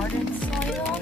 garden soil.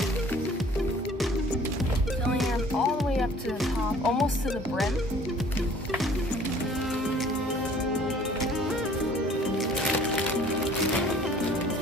Filling them all the way up to the top, almost to the brim.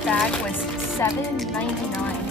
Bag was $7.99.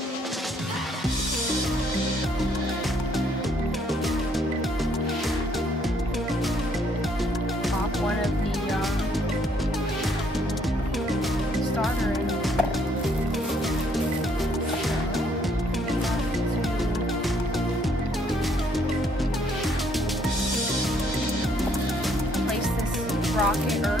rocket herb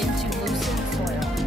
into loosened soil.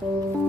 Looks pretty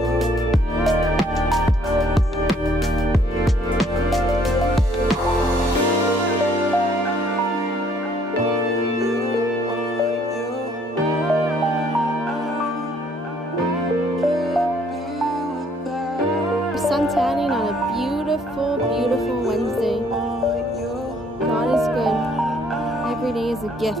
Every day is a gift.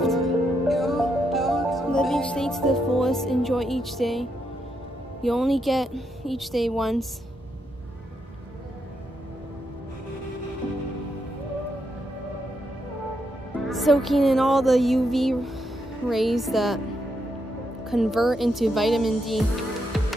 Live each day to the fullest. Enjoy each day. You only get each day once. Soaking in all the UV rays that convert into vitamin D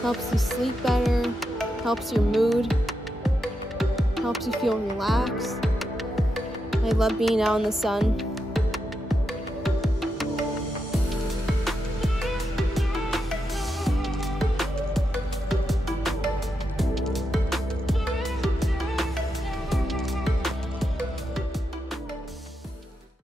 helps you sleep better, helps your mood, helps you feel relaxed. I love being out in the sun.